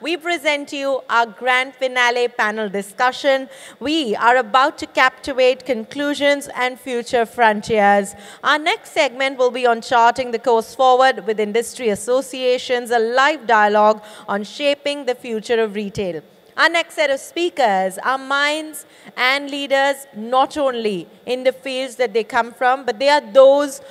we present to you our grand finale panel discussion. We are about to captivate conclusions and future frontiers. Our next segment will be on charting the course forward with industry associations, a live dialogue on shaping the future of retail. Our next set of speakers are minds and leaders not only in the fields that they come from, but they are those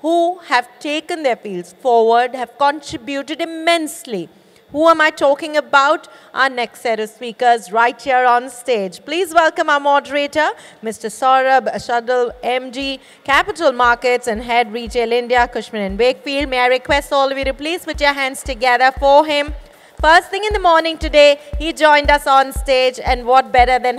who have taken their fields forward, have contributed immensely. Who am I talking about? Our next set of speakers right here on stage. Please welcome our moderator, Mr. Saurabh Shatdal, MD, Capital Markets and Head Retail India, Cushman and Wakefield. May I request all of you to please put your hands together for him. First thing in the morning today, he joined us on stage, and what better than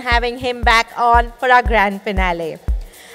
having him back on for our grand finale.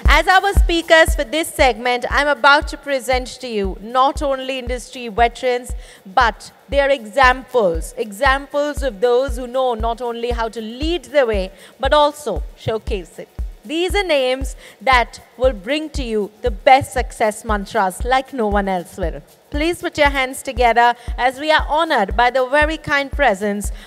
As our speakers for this segment, I'm about to present to you not only industry veterans, but they are examples, examples of those who know not only how to lead the way, but also showcase it. These are names that will bring to you the best success mantras like no one else will. Please put your hands together as we are honored by the very kind presence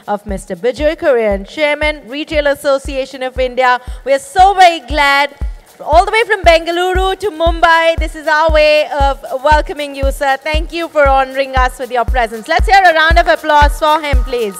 of Mr. Bijou Kurien, Chairman, Retail Association of India. We are so very glad all the way from Bengaluru to Mumbai. This is our way of welcoming you, sir. Thank you for honoring us with your presence. Let's hear a round of applause for him, please.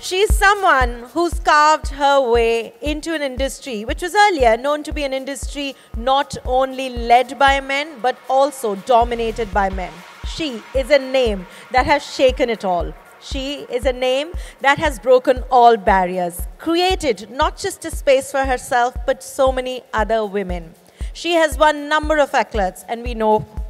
She's someone who's carved her way into an industry which was earlier known to be an industry not only led by men but also dominated by men. She is a name that has shaken it all. She is a name that has broken all barriers, created not just a space for herself but so many other women. She has won number of accolades and we know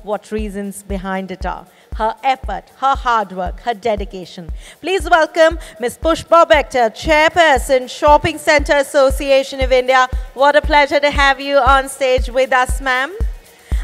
what reasons behind it are her effort, her hard work, her dedication. Please welcome Ms. Pushpa Bector, Chairperson, Shopping Centre Association of India. What a pleasure to have you on stage with us, ma'am.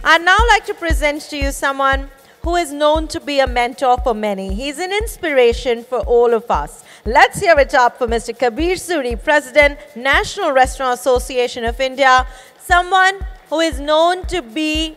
I'd now like to present to you someone who is known to be a mentor for many. He's an inspiration for all of us. Let's hear it up for Mr. Kabir Suri, President, National Restaurant Association of India, someone who is known to be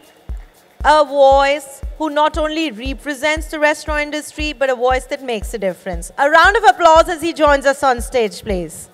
a voice who not only represents the restaurant industry, but a voice that makes a difference. A round of applause as he joins us on stage, please.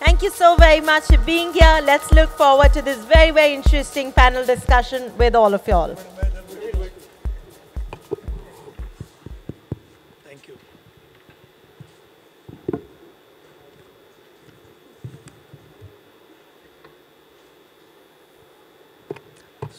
Thank you so very much for being here. Let's look forward to this very, very interesting panel discussion with all of you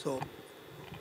So,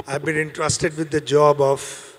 I've been entrusted with the job of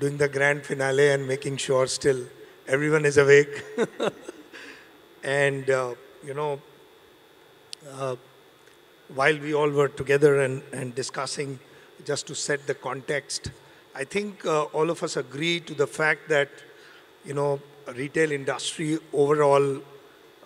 doing the grand finale and making sure still everyone is awake. and, uh, you know, uh, while we all were together and, and discussing just to set the context, I think uh, all of us agree to the fact that, you know, retail industry overall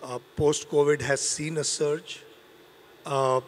uh, post-COVID has seen a surge. Uh,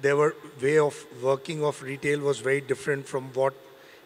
there were way of working of retail was very different from what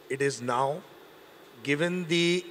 it is now. Given the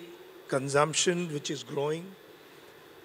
consumption which is growing,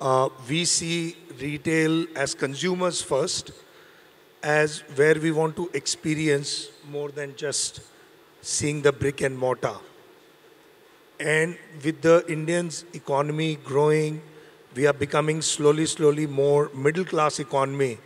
uh, we see retail as consumers first, as where we want to experience more than just seeing the brick and mortar. And with the Indians economy growing, we are becoming slowly, slowly more middle class economy.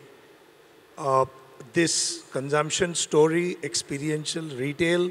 Uh, this consumption story, experiential retail,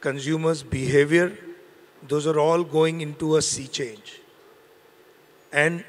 consumers' behavior, those are all going into a sea change. And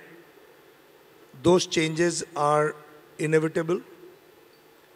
those changes are inevitable.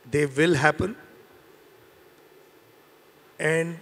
They will happen. And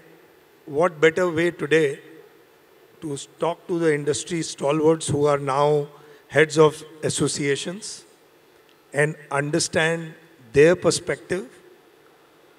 what better way today to talk to the industry stalwarts who are now heads of associations and understand their perspective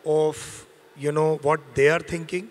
of, you know, what they are thinking.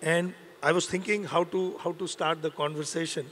And I was thinking how to, how to start the conversation.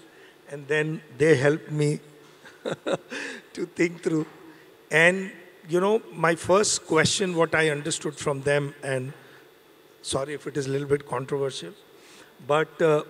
And then they helped me to think through. And, you know, my first question, what I understood from them, and sorry if it is a little bit controversial, but uh,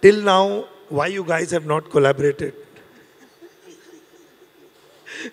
till now, why you guys have not collaborated?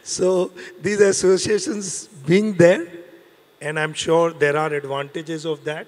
So these associations being there, and I'm sure there are advantages of that.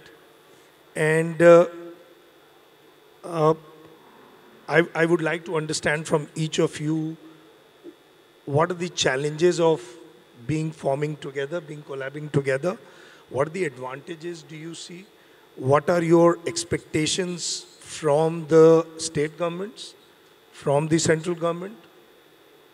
And uh, uh, I, I would like to understand from each of you what are the challenges of being forming together, being collabing together? What are the advantages do you see? What are your expectations from the state governments, from the central government?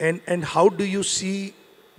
And, and how do you see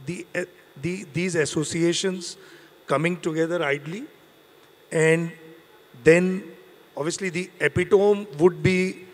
the, uh, the, these associations coming together idly? And then obviously the epitome would be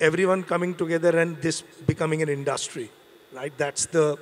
everyone coming together and this becoming an industry, right? That's the,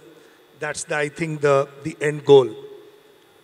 that's the, I think the, the end goal.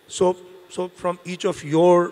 So, so from each of your,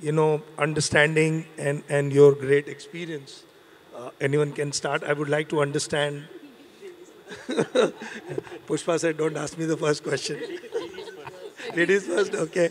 you know, understanding and, and your great experience, uh, anyone can start. I would like to understand. Pushpa said, don't ask me the first question. Ladies first, okay.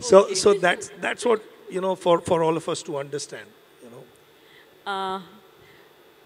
So, so that's, that's what, you know, for, for all of us to understand, you know. Uh,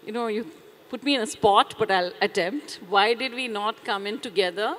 you know, you put me in a spot, but I'll attempt. Why did we not come in together?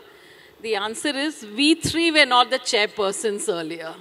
The answer is we three were not the chairpersons earlier.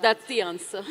That's the answer.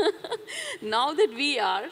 now that we are,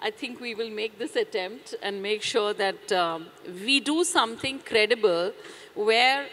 I think we will make this attempt and make sure that um, we do something credible where,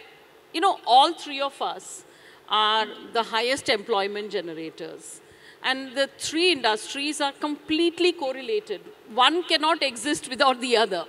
you know, all three of us are the highest employment generators. And the three industries are completely correlated. One cannot exist without the other.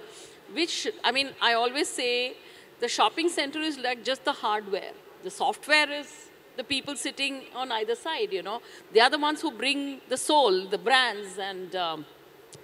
Which, I mean, I always say the shopping center is like just the hardware. The software is the people sitting on either side, you know. They are the ones who bring the soul, the brands, and um,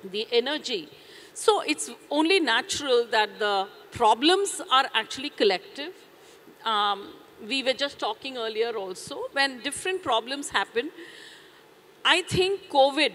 the energy. So it's only natural that the problems are actually collective. Um, we were just talking earlier also, when different problems happen, I think COVID,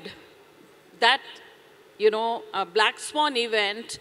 that, you know, Black Swan event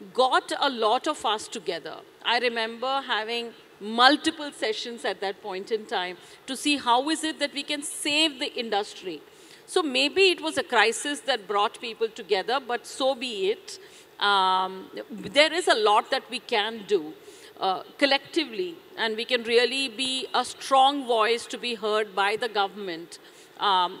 got a lot of us together. I remember having multiple sessions at that point in time to see how is it that we can save the industry. So maybe it was a crisis that brought people together, but so be it. Um, there is a lot that we can do uh, collectively, and we can really be a strong voice to be heard by the government um,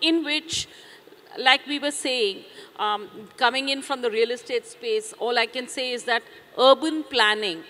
in which, like we were saying, um, coming in from the real estate space, all I can say is that urban planning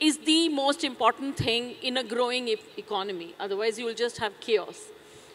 is the most important thing in a growing e economy. Otherwise, you will just have chaos.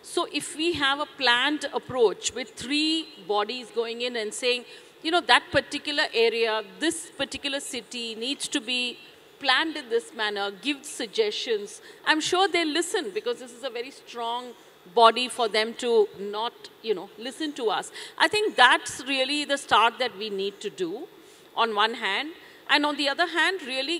So if we have a planned approach with three bodies going in and saying, you know, that particular area, this particular city needs to be planned in this manner, give suggestions, I'm sure they'll listen because this is a very strong body for them to not, you know, listen to us. I think that's really the start that we need to do on one hand. And on the other hand, really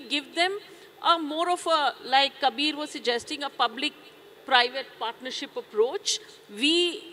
give them a more of a, like Kabir was suggesting, a public-private partnership approach. We,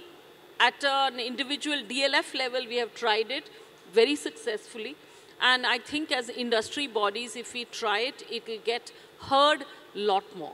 at an individual DLF level, we have tried it very successfully. And I think as industry bodies, if we try it, it will get heard a lot more.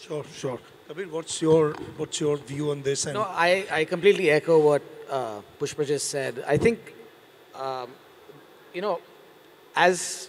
Sure, sure. Kabir, what's your what's your view on this? no, I, I completely echo what uh, Pushpa just said. I think, um, you know, as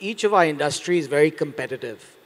each of our industry is very competitive,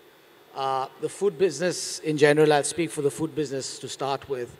uh, the food business in general, I'll speak for the food business to start with,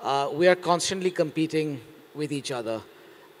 uh, we are constantly competing with each other.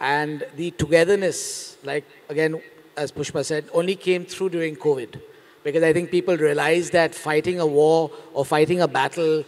And the togetherness, like again, as Pushpa said, only came through during COVID because I think people realized that fighting a war or fighting a battle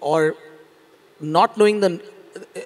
or not knowing the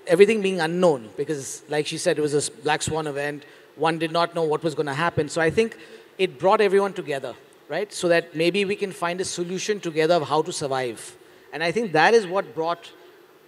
everything being unknown because like she said it was a black swan event one did not know what was going to happen. So i think it brought everyone together right? So that maybe we can find a solution together of how to survive. And i think that is what brought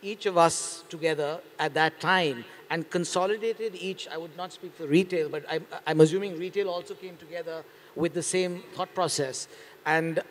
each of us together at that time and consolidated each i would not speak for retail but i'm, I'm assuming retail also came together with the same thought process. And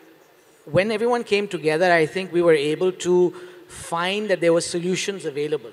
when everyone came together, I think we were able to find that there were solutions available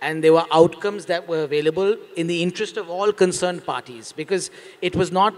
and there were outcomes that were available in the interest of all concerned parties because it was not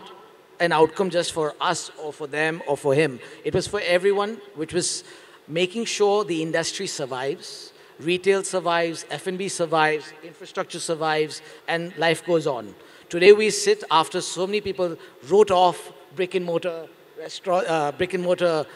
an outcome just for us or for them or for him. It was for everyone, which was making sure the industry survives, retail survives, F&B survives, infrastructure survives, and life goes on. Today we sit after so many people wrote off brick and mortar restaurant, uh, brick and mortar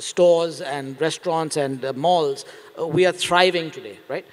stores and restaurants and uh, malls. Uh, we are thriving today, right?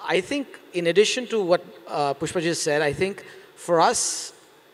I think, in addition to what uh, Pushpa just said, I think for us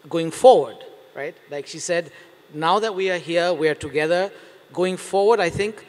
going forward, right? Like she said, now that we are here, we are together. Going forward, I think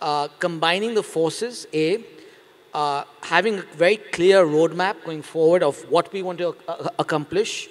uh, combining the forces, A, uh, having a very clear roadmap going forward of what we want to uh, accomplish,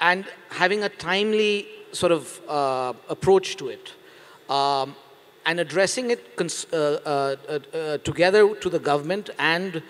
and having a timely sort of uh, approach to it. Um, and addressing it uh, uh, uh, together to the government and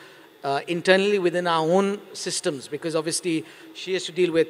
internally within our own systems, because obviously she has to deal with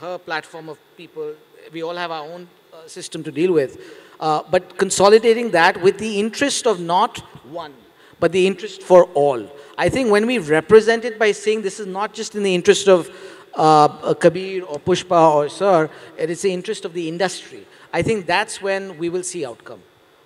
her platform of people. We all have our own system to deal with. but consolidating that with the interest of not one, but the interest for all. I think when we represent it by saying this is not just in the interest of uh, Kabir or Pushpa or Sir, it is the interest of the industry. I think that's when we will see outcome.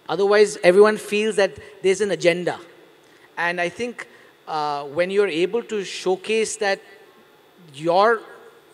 Otherwise, everyone feels that there's an agenda. And I think uh, when you're able to showcase that your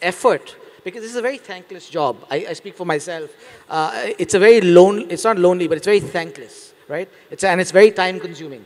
effort, because this is a very thankless job. I, I speak for myself. Uh, it's a very lone, it's not lonely, but it's very thankless, right? It's, and it's very time consuming?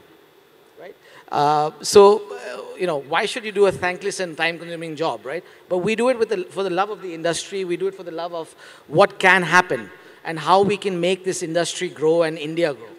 Uh, so, uh, you know, why should you do a thankless and time consuming job, right? But we do it with the, for the love of the industry. We do it for the love of what can happen and how we can make this industry grow and India grow.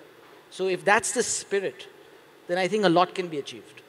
So if that's the spirit, then I think a lot can be achieved.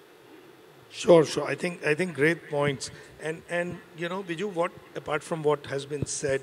Sure, sure. I think I think great points. And and you know, Bijou, what apart from what has been said,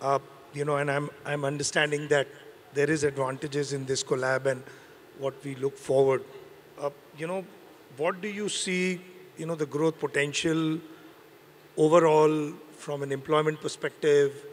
uh, you know, and I'm I'm understanding that there is advantages in this collab and what we look forward. Uh, you know, what do you see? You know, the growth potential overall from an employment perspective,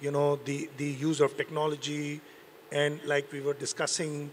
you know, the, the use of technology, and like we were discussing,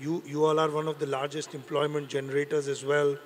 you, you all are one of the largest employment generators as well,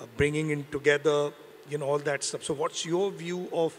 uh, bringing in together, you know, all that stuff. So what's your view of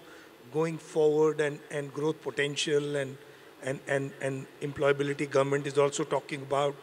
going forward and, and growth potential and, and, and, and employability? Government is also talking about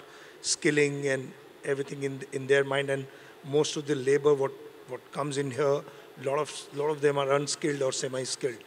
skilling and everything in, in their mind, and most of the labor, what, what comes in here, a lot of, lot of them are unskilled or semi-skilled.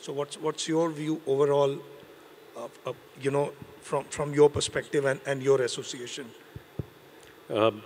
So what's, what's your view overall, you know, from, from your perspective and, and your association? Um,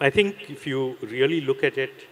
I think if you really look at it,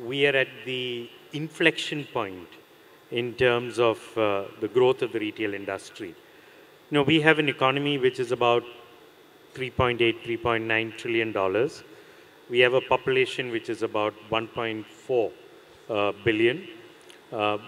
we are at the inflection point in terms of uh, the growth of the retail industry. You know, we have an economy which is about 3.8, 3.9 trillion dollars. We have a population which is about 1.4 uh, billion. Uh,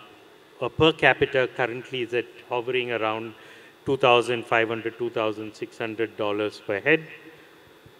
per capita currently is at hovering around 2,500, 2,600 dollars per head.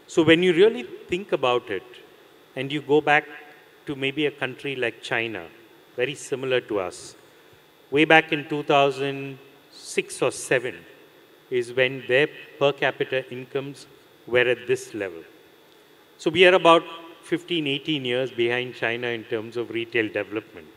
So when you really think about it, and you go back to maybe a country like China, very similar to us, way back in 2006 or 7 is when their per capita incomes were at this level. So we are about 15, 18 years behind China in terms of retail development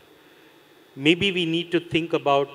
maybe we need to think about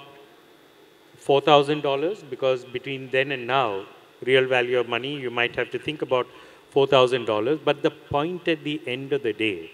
$4,000 because between then and now, real value of money, you might have to think about $4,000. But the point at the end of the day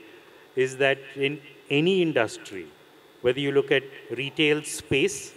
is that in any industry, whether you look at retail space,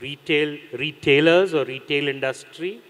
retail retailers or retail industry,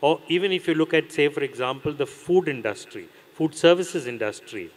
or even if you look at, say, for example, the food industry, food services industry,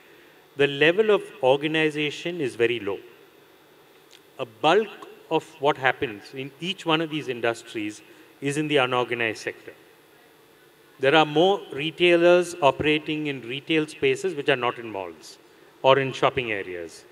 the level of organization is very low a bulk of what happens in each one of these industries is in the unorganized sector. There are more retailers operating in retail spaces which are not in malls or in shopping areas.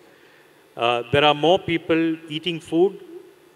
Uh, there are more people eating food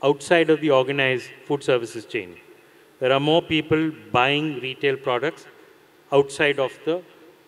outside of the organized food services chain. There are more people buying retail products outside of the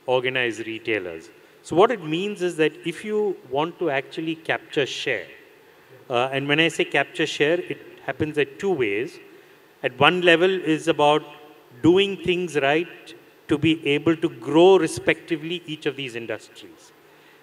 organized retailers. So what it means is that if you want to actually capture share, uh, and when I say capture share, it happens at two ways. At one level is about doing things right to be able to grow respectively each of these industries.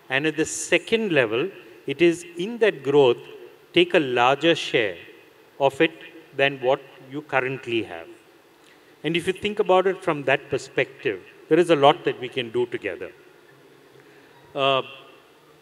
And at the second level, it is in that growth, take a larger share of it than what you currently have. And if you think about it from that perspective, there is a lot that we can do together. Uh,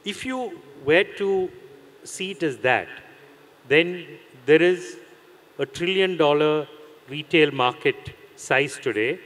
if you were to see it as that, then there is a trillion dollar retail market size today,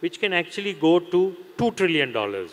which can actually go to $2 trillion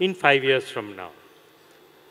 in five years from now.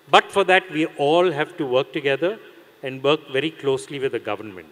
But for that, we all have to work together and work very closely with the government.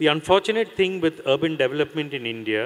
The unfortunate thing with urban development in India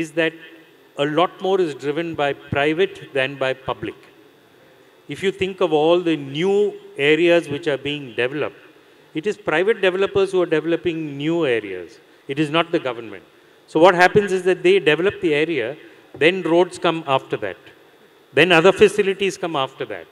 is that a lot more is driven by private than by public. If you think of all the new areas which are being developed, it is private developers who are developing new areas. It is not the government. So what happens is that they develop the area, then roads come after that. Then other facilities come after that.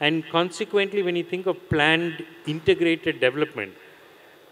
And consequently, when you think of planned integrated development,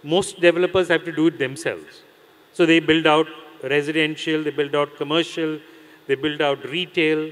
most developers have to do it themselves. So they build out residential, they build out commercial, they build out retail,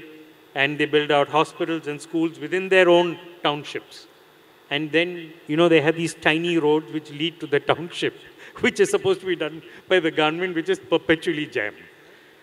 and they build out hospitals and schools within their own townships. And then, you know, they have these tiny roads which lead to the township, which is supposed to be done by the government, which is perpetually jammed,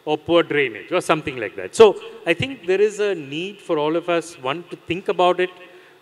or poor drainage, or something like that. So I think there is a need for all of us, one, to think about it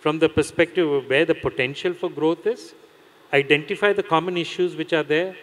from the perspective of where the potential for growth is, identify the common issues which are there,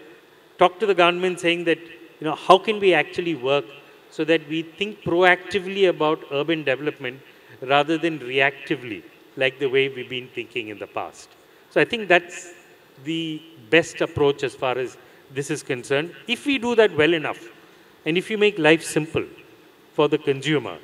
talk to the government saying that, you know, how can we actually work so that we think proactively about urban development rather than reactively, like the way we've been thinking in the past. So I think that's the best approach as far as this is concerned. If we do that well enough, and if you make life simple for the consumer,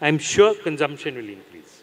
I'm sure consumption will increase.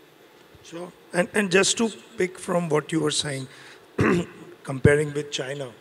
Sure. And, and just to pick from what you were saying, comparing with China,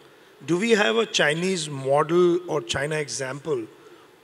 do we have a Chinese model or China example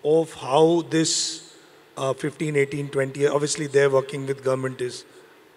of how this uh, 15, 18, 20, obviously they're working with government is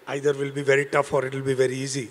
either will be very tough or it will be very easy.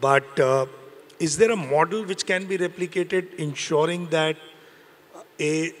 But uh, is there a model which can be replicated ensuring that uh, a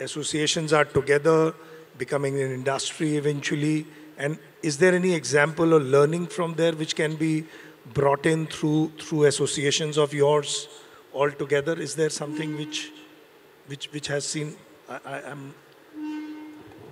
associations are together, becoming an industry eventually? And is there any example or learning from there which can be brought in through through associations of yours all together? Is there something which which which has seen? I, I, am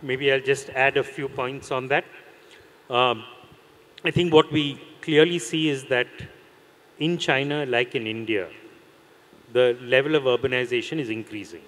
Maybe I'll just add a few points on that. Um, I think what we clearly see is that in China, like in India, the level of urbanization is increasing.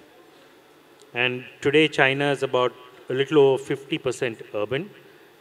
And today, China is about a little over 50% urban,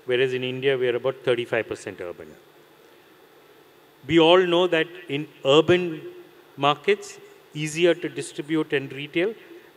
whereas in India, we are about 35% urban. We all know that in urban markets, easier to distribute and retail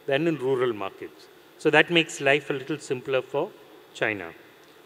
than in rural markets. So that makes life a little simpler for China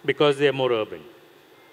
because they are more urban.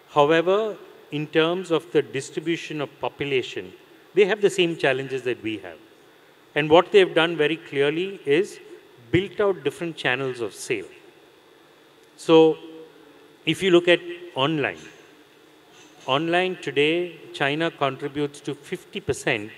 However, in terms of the distribution of population, they have the same challenges that we have. And what they've done very clearly is built out different channels of sale. So if you look at online, online today, China contributes to 50%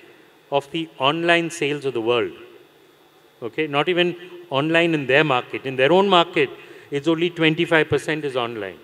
of the online sales of the world. Okay, not even online in their market. In their own market, it's only 25% is online.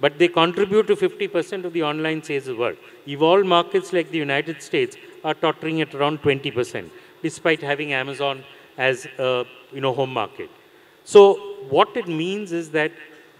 But they contribute to 50% of the online sales of the world. Evolved markets like the United States are tottering at around 20%, despite having Amazon as a you know, home market. So what it means is that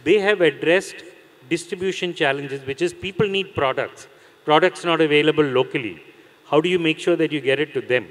they have addressed distribution challenges, which is people need products. Products not available locally. How do you make sure that you get it to them?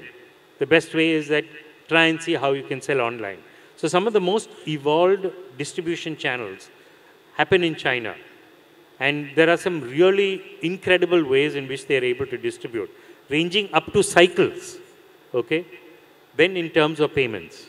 The best way is that try and see how you can sell online. So some of the most evolved distribution channels happen in China. And there are some really incredible ways in which they are able to distribute, ranging up to cycles. Okay? Then in terms of payments,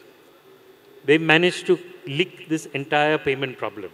they managed to lick this entire payment problem,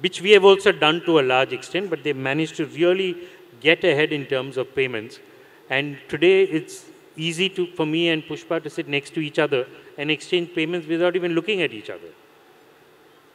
which we have also done to a large extent, but they managed to really get ahead in terms of payments. And today it's easy to, for me and Pushpa to sit next to each other and exchange payments without even looking at each other.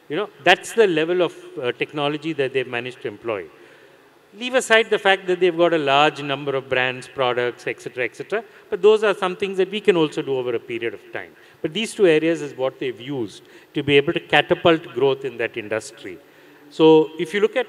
You know, that's the level of uh, technology that they've managed to employ. Leave aside the fact that they've got a large number of brands, products, etc., etc. But those are some things that we can also do over a period of time. But these two areas is what they've used to be able to catapult growth in that industry. So if you look at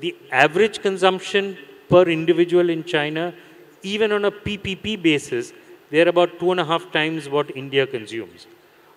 the average consumption per individual in China, even on a PPP basis, they're about two and a half times what India consumes.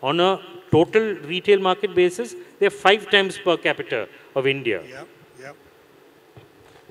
On a total retail market basis, they're five times per capita of India. Yeah.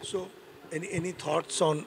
So, any, any thoughts on?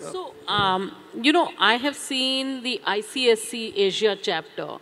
Uh, so, um, you know, I have seen the ICSC Asia chapter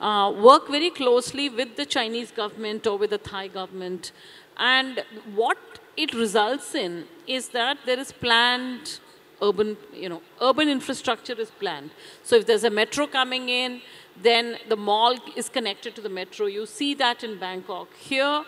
uh, work very closely with the Chinese government or with the Thai government. And what it results in is that there is planned urban, you know, urban infrastructure is planned. So if there's a metro coming in, then the mall is connected to the metro. You see that in Bangkok. Here,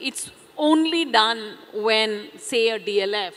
it's only done when, say, a DLF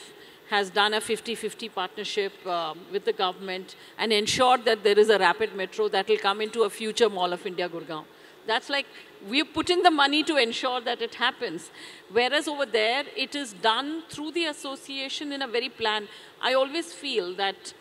has done a 50-50 partnership uh, with the government and ensured that there is a rapid metro that will come into a future Mall of India, Gurgaon. That's like we're putting the money to ensure that it happens. Whereas over there, it is done through the association in a very plan. I always feel that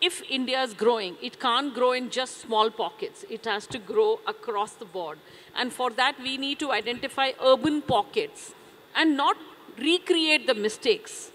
if India is growing, it can't grow in just small pockets. It has to grow across the board. And for that, we need to identify urban pockets and not recreate the mistakes.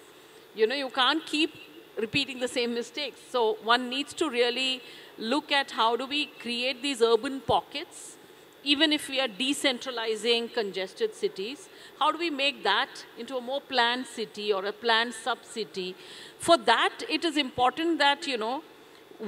You know, you can't keep repeating the same mistakes. So one needs to really look at how do we create these urban pockets even if we are decentralizing congested cities, how do we make that into a more planned city or a planned sub-city? For that, it is important that, you know,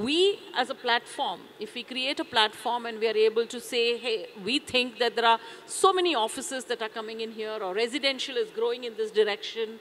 we as a platform, if we create a platform and we are able to say, hey, we think that there are so many offices that are coming in here or residential is growing in this direction,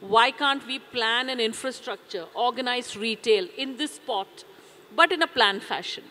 why can't we plan an infrastructure, organize retail in this spot, but in a planned fashion?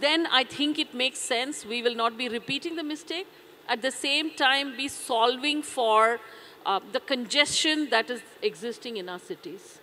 then I think it makes sense. We will not be repeating the mistake. At the same time, be solving for uh, the congestion that is existing in our cities.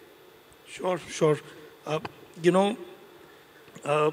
Sure, sure. Uh, you know, uh,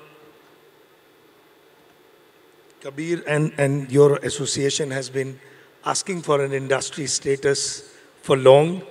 Kabir and, and your association has been asking for an industry status for long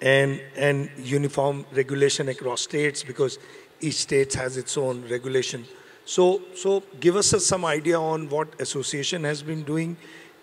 and, and uniform regulation across states because each state has its own regulation. So, so give us some idea on what association has been doing,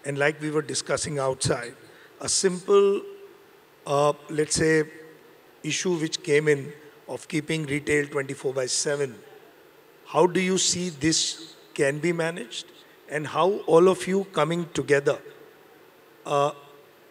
and like we were discussing outside, a simple, uh, let's say, issue which came in of keeping retail 24 by 7. How do you see this can be managed, and how all of you coming together uh,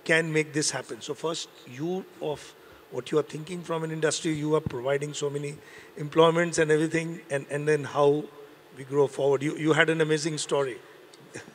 can make this happen? So first, you of what you are thinking from an industry, you are providing so many employments and everything, and, and then how we grow forward. You, you had an amazing story.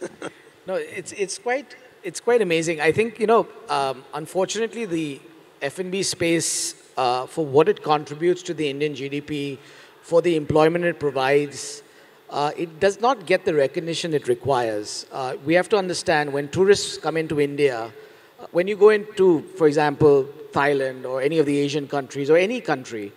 no, it's, it's, quite, it's quite amazing. I think, you know, um, unfortunately, the F&B space, uh, for what it contributes to the Indian GDP, for the employment it provides, uh, it does not get the recognition it requires. Uh, we have to understand when tourists come into India, uh, when you go into, for example, Thailand or any of the Asian countries or any country,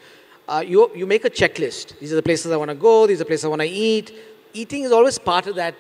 uh, you, you make a checklist. These are the places I want to go, these are the places I want to eat. Eating is always part of that,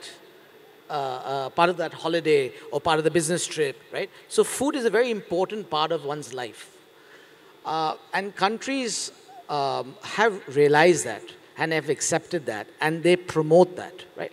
uh, uh, part of that holiday or part of the business trip, right? So food is a very important part of one's life. And countries um, have realized that and have accepted that and they promote that, right?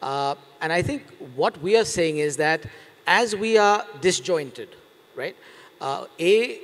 Uh, and I think what we are saying is that as we are disjointed, right? Uh, a,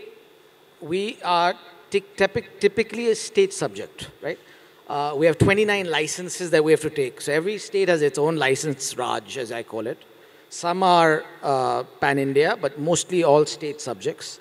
we are typically a state subject, right? Uh, we have 29 licenses that we have to take. So every state has its own license, Raj, as I call it. Some are uh, pan-India, but mostly all state subjects.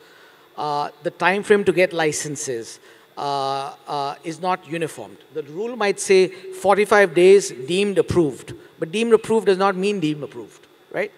Uh, the time frame to get licenses uh, uh, is not uniformed. The rule might say 45 days deemed approved, but deemed approved does not mean deemed approved, right?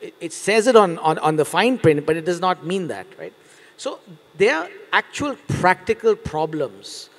It, it says it on, on, on the fine print, but it does not mean that, right? So there are actual practical problems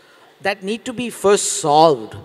that need to be first solved.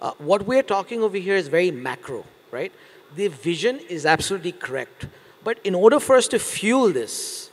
Uh, what we're talking over here is very macro, right? The vision is absolutely correct. But in order for us to fuel this,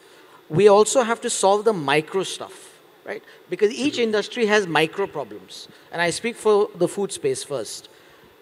we also have to solve the micro stuff, right? Because each industry has micro problems. And I speak for the food space first.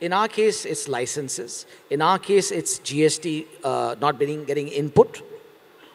In our case, it's licenses. In our case, it's GST uh, not being, getting input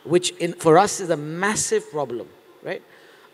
which in, for us is a massive problem, right?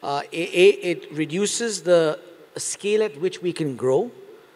Uh, it reduces the scale at which we can grow.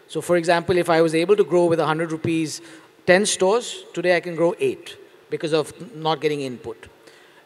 So for example, if I was able to grow with 100 rupees 10 stores, today I can grow 8 because of not getting input.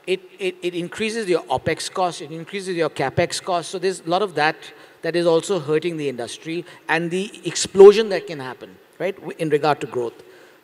It, it, it increases your OPEX cost, it increases your CAPEX cost. So there's a lot of that that is also hurting the industry and the explosion that can happen, right, in regard to growth.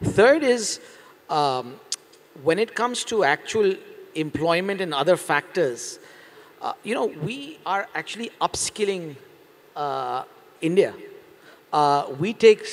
Third is um, when it comes to actual employment and other factors, uh, you know, we are actually upskilling uh, India. Uh, we take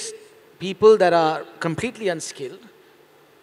people that are completely unskilled,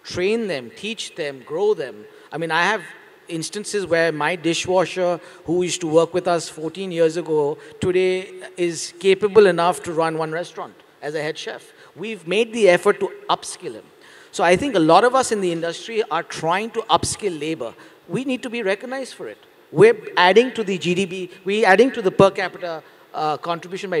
train them, teach them, grow them. I mean, I have instances where my dishwasher, who used to work with us 14 years ago, today is capable enough to run one restaurant as a head chef. We've made the effort to upskill him. So I think a lot of us in the industry are trying to upskill labor. We need to be recognized for it. We're adding to the GDP, we're adding to the per capita uh, contribution by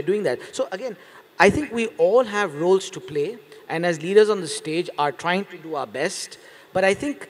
doing that. So again, I think we all have roles to play, and as leaders on the stage are trying to do our best. But I think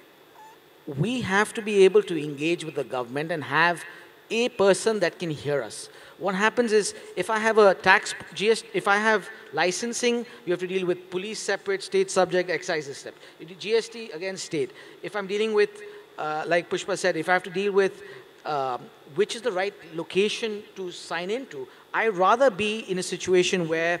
we have to be able to engage with the government and have a person that can hear us. What happens is if I have a tax, GS, if I have licensing, you have to deal with police separate, state subject, excise is separate. GST against state. If I'm dealing with, uh, like Pushpa said, if I have to deal with um, which is the right location to sign into, I'd rather be in a situation where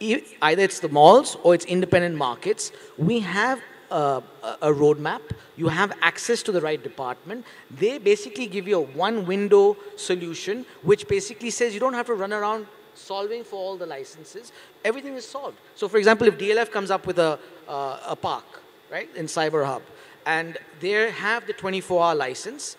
either it's the malls or it's independent markets. We have a, a roadmap, you have access to the right department. They basically give you a one window solution, which basically says you don't have to run around solving for all the licenses. Everything is solved. So for example, if DLF comes up with a, uh, a park, right, in Cyber Hub, and they have the 24 hour license,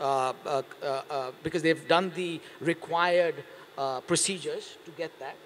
uh, uh, uh, uh, because they've done the required uh, procedures to get that.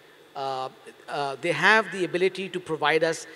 they have the ability to provide us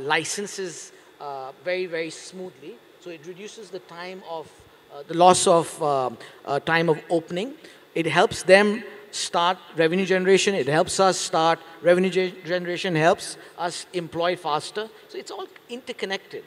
licenses uh, very, very smoothly. So it reduces the time of, uh, the loss of um, uh, time of opening. It helps them start revenue generation. It helps us start revenue ge generation, helps us employ faster. So it's all interconnected.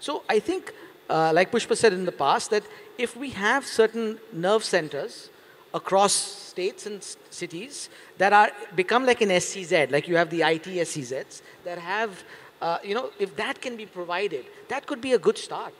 So I think, uh, like Pushpa said in the past, that if we have certain nerve centers across states and cities that are become like an SEZ, like you have the IT SEZs that have uh, you know, if that can be provided, that could be a good start.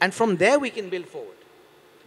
And from there, we can build forward.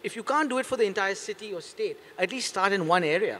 If you can't do it for the entire city or state, at least start in one area.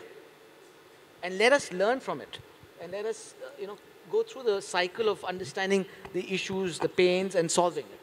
And let us learn from it. And let us, uh, you know, go through the cycle of understanding the issues, the pains, and solving it.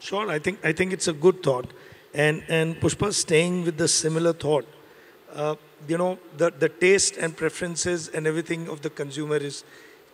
Sure, I think, I think it's a good thought. And, and Pushpa, staying with the similar thought, uh, you know, the, the taste and preferences and everything of the consumer is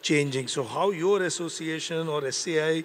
changing. So how your association or SCAI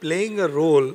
playing a role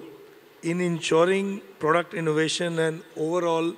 in ensuring product innovation and overall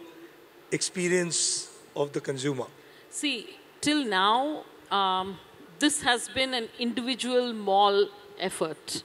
experience of the consumer? See, till now, um, this has been an individual mall effort.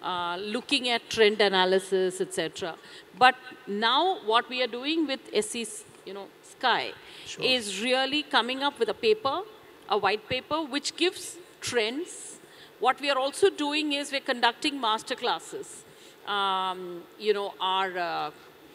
Uh, looking at trend analysis, etc. But now what we are doing with SC, you know, Sky sure. is really coming up with a paper, a white paper, which gives trends. What we are also doing is we're conducting master classes. Um, you know, our uh,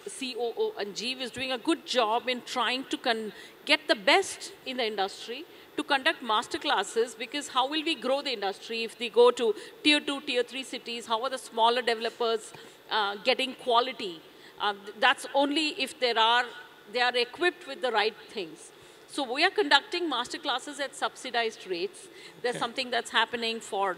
COO Anjeev is doing a good job in trying to get the best in the industry to conduct master classes because how will we grow the industry if they go to tier 2, tier 3 cities? How are the smaller developers uh, getting quality? Uh, that's only if there are, they are equipped with the right things. So we are conducting master classes at subsidized rates. There's okay. something that's happening for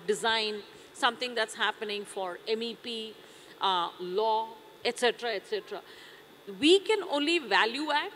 design, something that's happening for MEP, uh, law, etc., etc. We can only value add,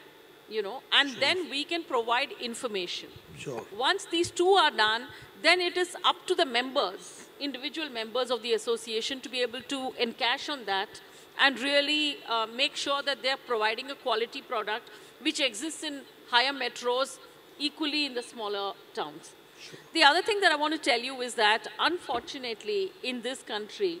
you know, and sure. then we can provide information. Sure. Once these two are done, then it is up to the members, individual members of the association to be able to encash on that and really uh, make sure that they're providing a quality product which exists in higher metros, equally in the smaller towns. Sure. The other thing that I want to tell you is that, unfortunately, in this country,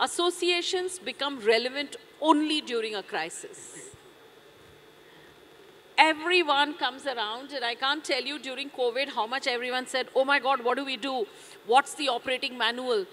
associations become relevant only during a crisis. Everyone comes around, and I can't tell you during COVID how much everyone said, oh my God, what do we do? What's the operating manual?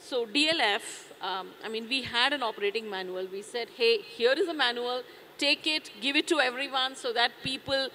So DLF, um, I mean, we had an operating manual. We said, hey, here is a manual take it, give it to everyone so that people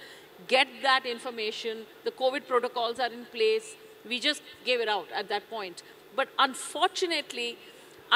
get that information. The COVID protocols are in place. We just gave it out at that point. But unfortunately,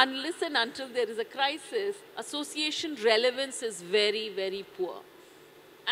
unless and until there is a crisis, association relevance is very, very poor.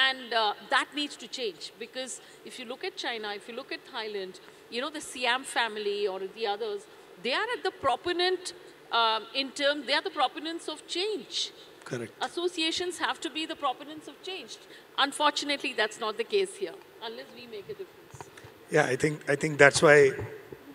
And uh, that needs to change because if you look at China, if you look at Thailand, you know, the Siam family or the others, they are at the proponent um, in terms, they are the proponents of change. Correct. Associations have to be the proponents of change. Unfortunately, that's not the case here, unless we make a difference. Yeah, I think, I think that's why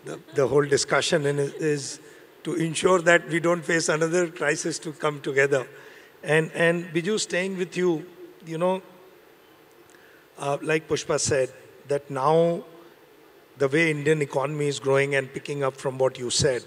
the, the whole discussion is, is to ensure that we don't face another crisis to come together. And, and Bijou, staying with you, you know, uh, like Pushpa said, that now the way Indian economy is growing and picking up from what you said,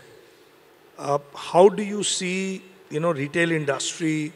uh, how do you see, you know, retail industry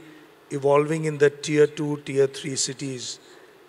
evolving in the tier two, tier three cities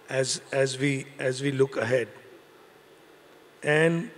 as, as, we, as we look ahead? And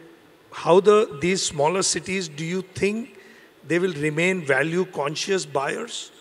how the, these smaller cities, do you think they will remain value conscious buyers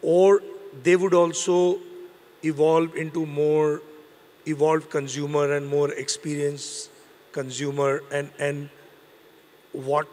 or they would also evolve into more evolved consumer and more experienced consumer and, and what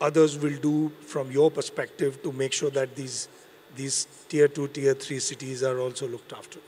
others will do from your perspective to make sure that these, these tier two, tier three cities are also looked after?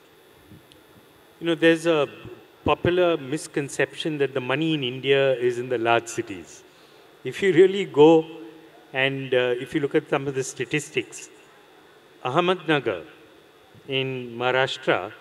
You know, there's a popular misconception that the money in India is in the large cities. If you really go and uh, if you look at some of the statistics, Ahmednagar in Maharashtra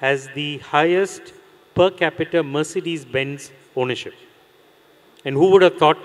has the highest per capita Mercedes Benz ownership. And who would have thought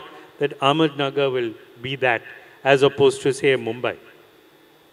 that Ahmednagar will be that as opposed to, say, Mumbai?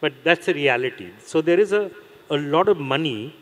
But that's a reality. So there is a, a lot of money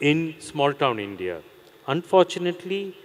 in small town India. Unfortunately,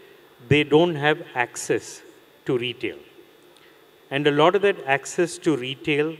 they don't have access to retail. And a lot of that access to retail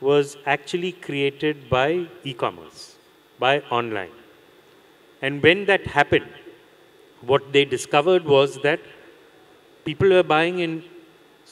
was actually created by e-commerce, by online. And when that happened, what they discovered was that people were buying in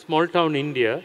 small town India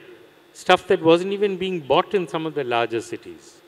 stuff that wasn't even being bought in some of the larger cities.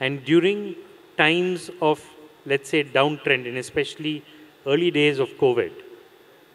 And during times of, let's say, downtrend, and especially early days of COVID,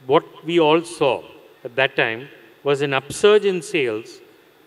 what we all saw at that time was an upsurge in sales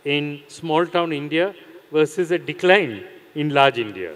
in small town India versus a decline in large India.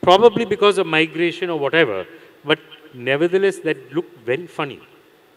Probably because of migration or whatever, but nevertheless, that looked very funny,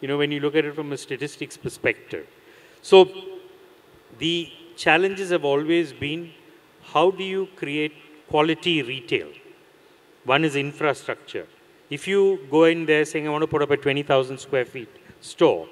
you know, when you look at it from a statistics perspective. So the challenges have always been how do you create quality retail? One is infrastructure. If you go in there saying, I want to put up a 20,000 square feet store,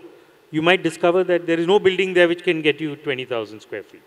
you might discover that there is no building there which can get you 20,000 square feet.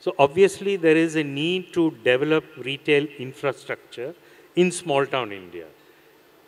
So obviously there is a need to develop retail infrastructure in small town India.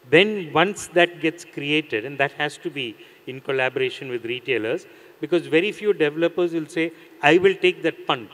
Then once that gets created, and that has to be in collaboration with retailers, because very few developers will say, I will take that punt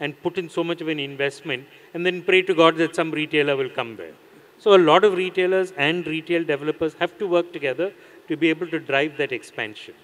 and put in so much of an investment and then pray to God that some retailer will come there. So a lot of retailers and retail developers have to work together to be able to drive that expansion.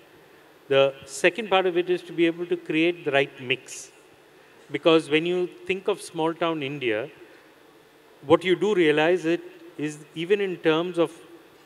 The second part of it is to be able to create the right mix. Because when you think of small town India, what you do realize it is even in terms of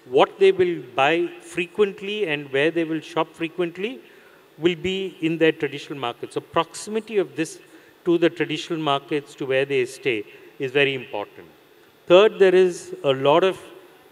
what they will buy frequently and where they will shop frequently will be in their traditional markets. So proximity of this to the traditional markets to where they stay is very important. Third, there is a lot of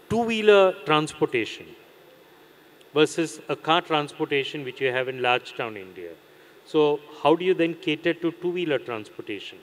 two-wheeler transportation versus a car transportation which you have in large town India. So how do you then cater to two-wheeler transportation?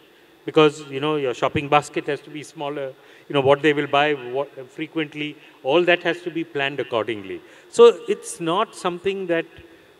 Because, you know, your shopping basket has to be smaller, you know, what they will buy what, frequently, all that has to be planned accordingly. So it's not something that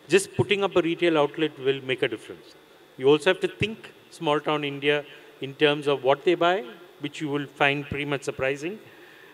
just putting up a retail outlet will make a difference. You also have to think small town India in terms of what they buy, which you will find pretty much surprising.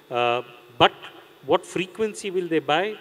Uh, but what frequency will they buy?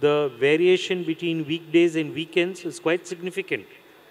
The variation between weekdays and weekends is quite significant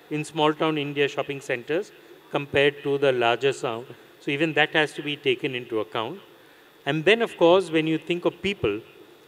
in small town India shopping centers compared to the larger town. So even that has to be taken into account. And then of course, when you think of people,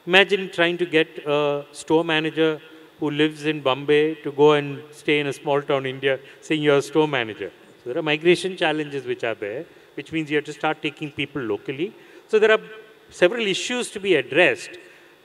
imagine trying to get a store manager who lives in Bombay to go and stay in a small town in India saying you're a store manager. So there are migration challenges which are there, which means you have to start taking people locally. So there are several issues to be addressed.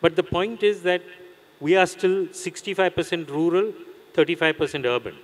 But the point is that we are still 65% rural, 35% urban.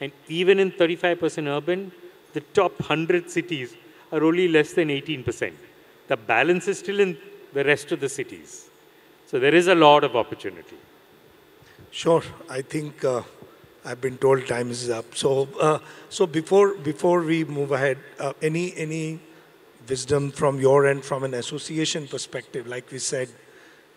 And even in 35% urban, the top 100 cities are only less than 18%. The balance is still in the rest of the cities. So there is a lot of opportunity. Sure. I think uh, I've been told time is up. So, uh, so before before we move ahead, uh, any any wisdom from your end, from an association perspective? Like we said,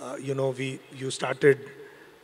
uh, you know, we you started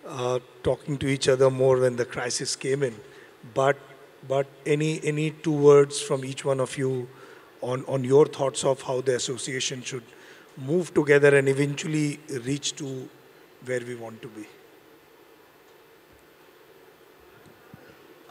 uh, talking to each other more when the crisis came in, but but any any two words from each one of you on, on your thoughts of how the association should move together and eventually reach to where we want to be.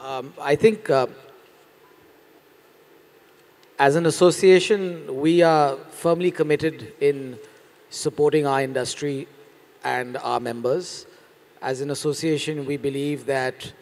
Um, I think uh, as an association, we are firmly committed in supporting our industry and our members. As an association, we believe that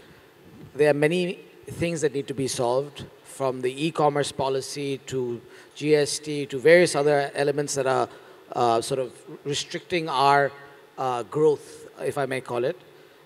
there are many things that need to be solved from the e-commerce policy to GST to various other elements that are uh, sort of restricting our uh, growth, if I may call it.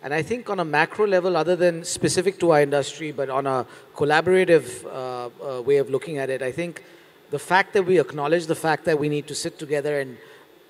And I think on a macro level, other than specific to our industry, but on a collaborative uh, uh, way of looking at it, I think the fact that we acknowledge the fact that we need to sit together and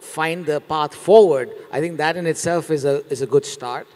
find the path forward, I think that in itself is a, is a good start.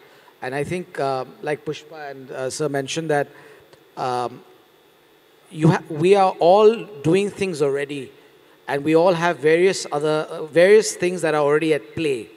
And I think, uh, like Pushpa and uh, Sir mentioned, that um, you we are all doing things already, and we all have various other uh, various things that are already at play.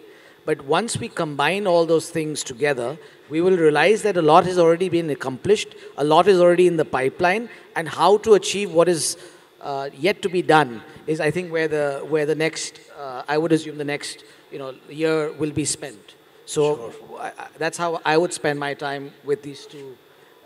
But once we combine all those things together, we will realize that a lot has already been accomplished, a lot is already in the pipeline, and how to achieve what is uh, yet to be done is, I think, where the where the next, uh, I would assume, the next you know year will be spent. So sure. I, that's how I would spend my time with these two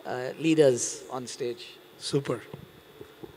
uh, leaders on stage. Super.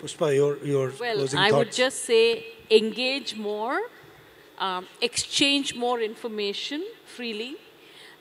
Pushpa, your your well, closing I thoughts. would just say engage more um, exchange more information freely,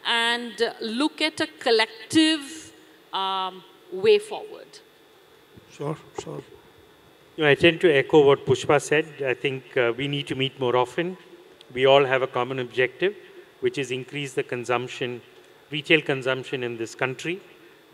and uh, look at a collective um, way forward. Sure, sure. You know, I tend to echo what Pushpa said. I think uh, we need to meet more often. We all have a common objective, which is increase the consumption, retail consumption in this country,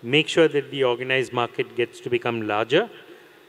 make sure that the organized market gets to become larger.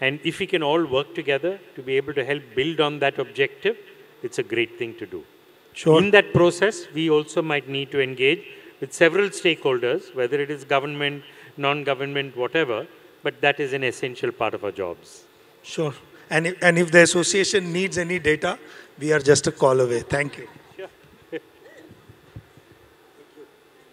And if we can all work together to be able to help build on that objective, it's a great thing to do. Sure. In that process, we also might need to engage with several stakeholders, whether it is government, non-government, whatever, but that is an essential part of our jobs. Sure. And if, and if the association needs any data, we are just a call away. Thank you.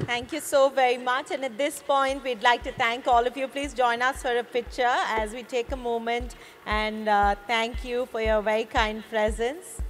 Thank you so very much. And at this point, we'd like to thank all of you. Please join us for a picture as we take a moment and uh, thank you for your very kind presence.